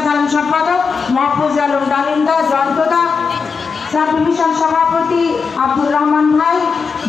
সাধারণ সম্পাদক মহফুজ আলম ডালিন্দা জয়ন্তদা, সাব ডিভিশন সভাপতি আব্দুর রহমান ভাই,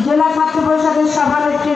জেলা ছাত্র পরিষদের সভানেত্রী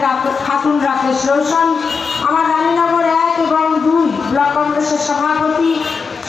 খাতুন রাকেশ রোশন, আমার রানীনগর এক এবং দুই ব্লক কংগ্রেসের সভাপতি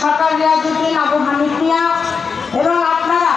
সরকার রিয়াজুদ্দিন আবু হামিদিয়া এবং আপনারা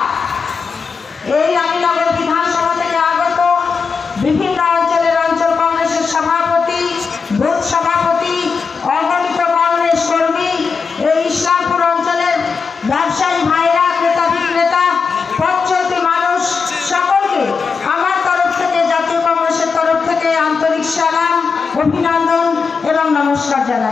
এই আগে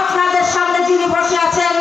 আপনাদের সামনে যিনি বসে আছেন